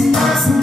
Yes.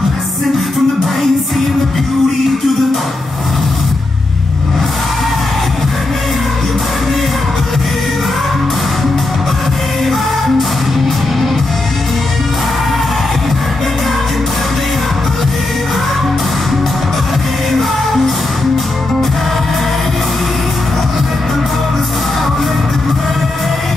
my from the brain, seeing the beauty through the...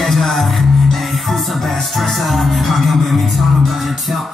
제자 에이 후서배 스트레스 환경배 밑으로 빠져쳐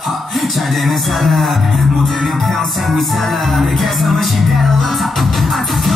잘되면 살아 못되면 평생 위살아 내 개성은 시대를 안타까워.